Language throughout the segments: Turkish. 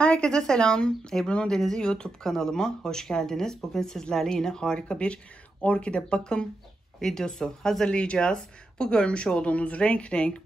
Herkese selam. Ebru'nun Denizi YouTube kanalıma hoş geldiniz. Bugün sizlerle yine harika bir orkide bakım videosu hazırlayacağız. Bu görmüş olduğunuz renk renk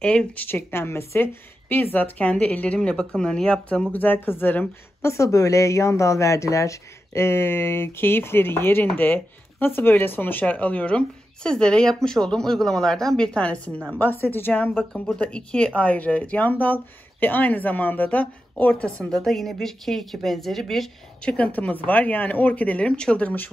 ev çiçeklenmesi bizzat kendi ellerimle bakımlarını yaptığım bu güzel kızlarım nasıl böyle yan dal verdiler, e, keyifleri yerinde, nasıl böyle sonuçlar alıyorum. Sizlere yapmış olduğum uygulamalardan bir tanesinden bahsedeceğim. Bakın burada iki ayrı yan dal ve aynı zamanda da ortasında da yine bir K2 benzeri bir çıkıntımız var. Yani orkidelerim çıldırmış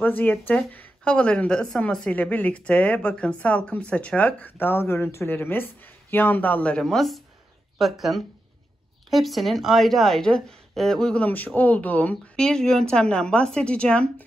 vaziyette. Havalarında ısınmasıyla birlikte bakın salkım saçak dal görüntülerimiz, yan dallarımız. Bakın hepsinin ayrı ayrı e, uygulamış olduğum bir yöntemden bahsedeceğim.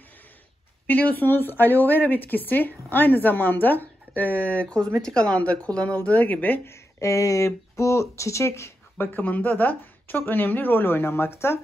Biliyorsunuz aloe vera bitkisi aynı zamanda e, kozmetik alanda kullanıldığı gibi e, bu çiçek bakımında da çok önemli rol oynamakta.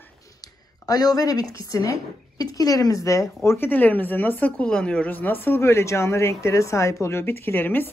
Aloe vera bitkisini bitkilerimizde, orkidelerimizde nasıl kullanıyoruz, nasıl böyle canlı renklere sahip oluyor bitkilerimiz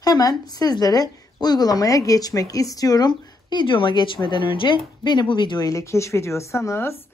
hemen sizlere uygulamaya geçmek istiyorum. Videoma geçmeden önce beni bu video ile keşfediyorsanız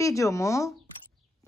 videomu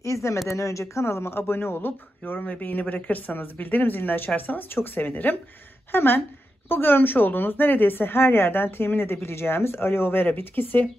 izlemeden önce kanalıma abone olup yorum ve beğeni bırakırsanız, bildirim zilini açarsanız çok sevinirim. Hemen bu görmüş olduğunuz neredeyse her yerden temin edebileceğimiz aloe vera bitkisi.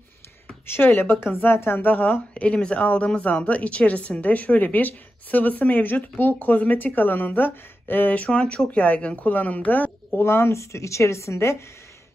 Şöyle bakın zaten daha elimize aldığımız anda içerisinde şöyle bir sıvısı mevcut. Bu kozmetik alanında e, şu an çok yaygın kullanımda olağanüstü içerisinde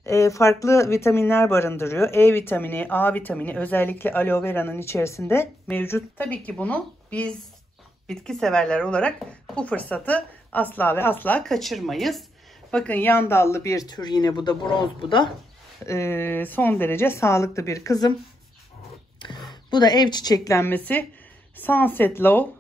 e, farklı vitaminler barındırıyor. E vitamini, A vitamini özellikle aloe vera'nın içerisinde mevcut. Tabii ki bunu biz bitki severler olarak bu fırsatı asla ve asla kaçırmayız. Bakın yan dallı bir tür yine bu da bronz bu da. E, son derece sağlıklı bir kızım. Bu da ev çiçeklenmesi. Sunset Love.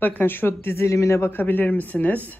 Bakın şu dizilimine bakabilir misiniz?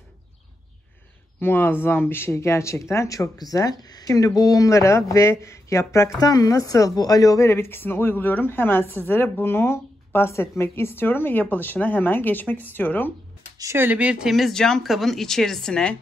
Muazzam bir şey gerçekten çok güzel. Şimdi boğumlara ve yapraktan nasıl bu aloe vera bitkisini uyguluyorum hemen sizlere bunu bahsetmek istiyorum ve yapılışına hemen geçmek istiyorum. Şöyle bir temiz cam kabın içerisine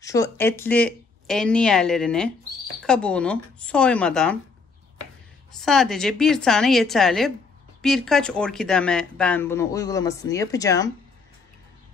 şu etli enli yerlerini kabuğunu soymadan sadece bir tane yeterli. Birkaç orkideme ben bunu uygulamasını yapacağım.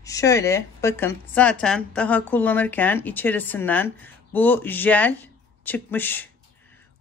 Şöyle bakın zaten daha kullanırken içerisinden bu jel çıkmış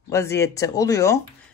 vaziyette oluyor.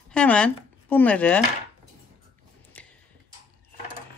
Hemen bunları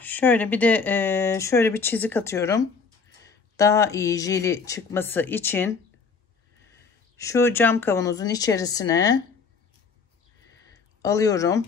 şöyle bir de e, şöyle bir çizik atıyorum. Daha iyi jeli çıkması için şu cam kavanozun içerisine alıyorum.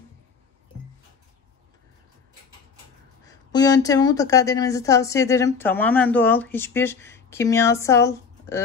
Bu yöntemi mutlaka denemenizi tavsiye ederim. Tamamen doğal. Hiçbir kimyasal e,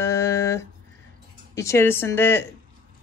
içerisinde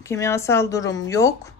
kimyasal durum yok.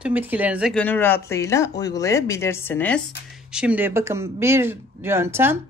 Tüm bitkilerinize gönül rahatlığıyla uygulayabilirsiniz. Şimdi bakın bir yöntem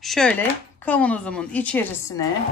şöyle kavanozumun içerisine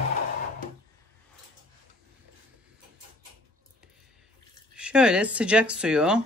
şöyle sıcak suyu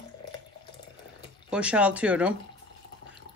boşaltıyorum.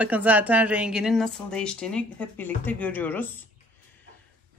Bakın zaten renginin nasıl değiştiğini hep birlikte görüyoruz.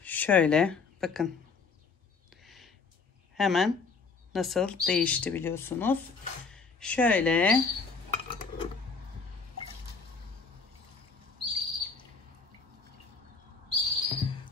Şöyle bakın. Hemen nasıl değişti biliyorsunuz. Şöyle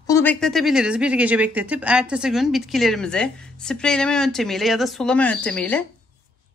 Bunu bekletebiliriz. Bir gece bekletip ertesi gün bitkilerimize spreyleme yöntemiyle ya da sulama yöntemiyle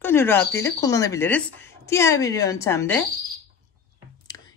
gönül rahatlığıyla kullanabiliriz. Diğer bir yöntemde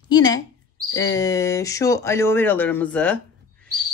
Yine e, şu aloe veralarımızı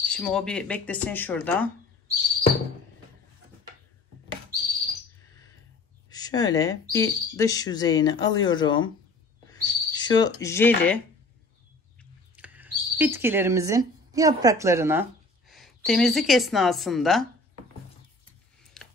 şimdi o bir beklesin şurada. Şöyle bir dış yüzeyini alıyorum. Şu jeli bitkilerimizin yapraklarına temizlik esnasında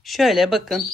şöyle bakın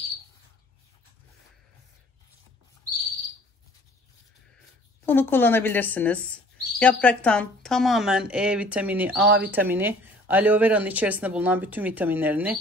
Bunu kullanabilirsiniz. Yapraktan tamamen E vitamini, A vitamini, aloe vera'nın içerisinde bulunan bütün vitaminlerini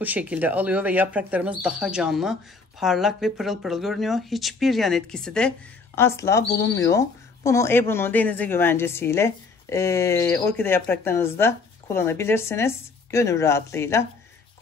bu şekilde alıyor ve yapraklarımız daha canlı, parlak ve pırıl pırıl görünüyor. Hiçbir yan etkisi de asla bulunmuyor. Bunu Ebru'nun denize güvencesiyle e, orkide yapraklarınızda kullanabilirsiniz. Gönül rahatlığıyla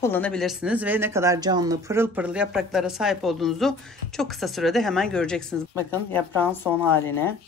kullanabilirsiniz ve ne kadar canlı pırıl pırıl yapraklara sahip olduğunuzu çok kısa sürede hemen göreceksiniz. Bakın yaprağın son haline.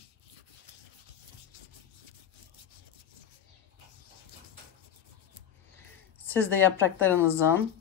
Siz de yapraklarınızın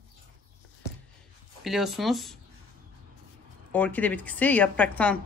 biliyorsunuz orkide bitkisi yapraktan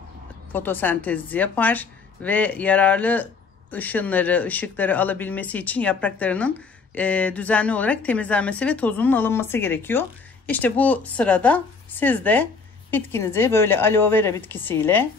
fotosentez yapar ve yararlı ışınları, ışıkları alabilmesi için yapraklarının e, düzenli olarak temizlenmesi ve tozunun alınması gerekiyor. İşte bu sırada siz de bitkinizi böyle aloe vera bitkisiyle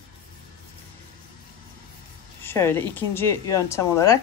şöyle ikinci yöntem olarak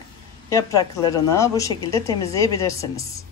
yapraklarını bu şekilde temizleyebilirsiniz.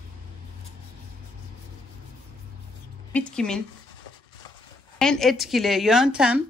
Bitkimin en etkili yöntem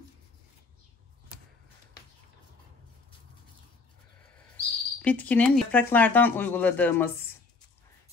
bitkinin yapraklardan uyguladığımız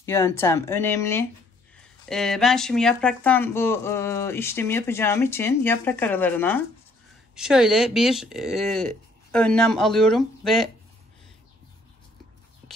yöntem önemli. Ee, ben şimdi yapraktan bu e, işlemi yapacağım için yaprak aralarına şöyle bir e, önlem alıyorum ve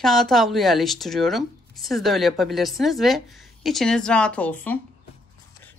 kağıt havlu yerleştiriyorum. Siz de öyle yapabilirsiniz ve içiniz rahat olsun.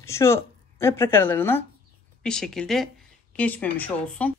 Şu yaprak aralarına bir şekilde geçmemiş olsun.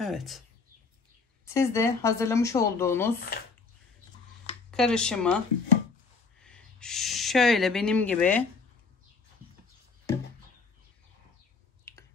Evet. Siz de hazırlamış olduğunuz karışımı şöyle benim gibi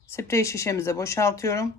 sprey şişemize boşaltıyorum.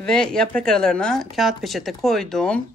Ve yaprak aralarına kağıt peçete koydum.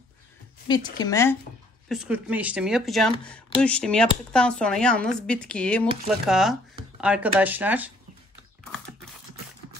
Bitkime püskürtme işlemi yapacağım. Bu işlemi yaptıktan sonra yalnız bitkiyi mutlaka arkadaşlar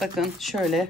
bakın şöyle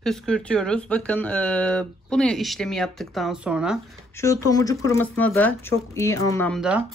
püskürtüyoruz. Bakın e, bunu işlemi yaptıktan sonra şu tomurcuk kurumasına da çok iyi anlamda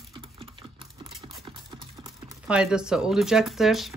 faydası olacaktır.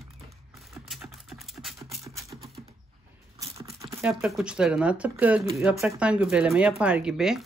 Yaprak uçlarına tıpkı yapraktan gübreleme yapar gibi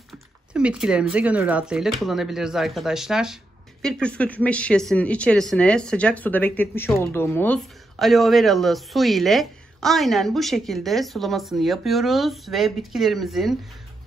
tüm bitkilerimize gönül rahatlığıyla kullanabiliriz arkadaşlar. Bir püskürtme şişesinin içerisine sıcak suda bekletmiş olduğumuz aloe veralı su ile aynen bu şekilde sulamasını yapıyoruz ve bitkilerimizin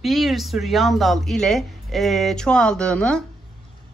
bir sürü yan dal ile e, çoğaldığını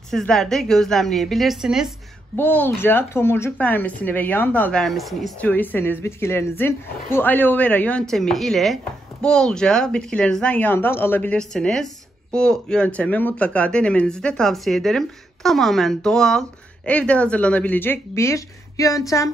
sizler de gözlemleyebilirsiniz bolca tomurcuk vermesini ve yan dal vermesini istiyor iseniz bitkilerinizin bu aloe vera yöntemi ile bolca bitkilerinizden yan dal alabilirsiniz. Bu yöntemi mutlaka denemenizi de tavsiye ederim. Tamamen doğal, evde hazırlanabilecek bir yöntem.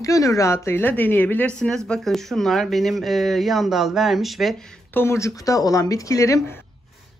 Gönül rahatlığıyla deneyebilirsiniz. Bakın şunlar benim e, yan dal vermiş ve tomurcukta olan bitkilerim.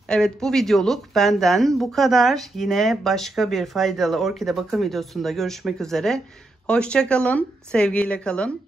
Evet bu videoluk benden bu kadar. Yine başka bir faydalı orkide bakım videosunda görüşmek üzere. Hoşçakalın, sevgiyle kalın.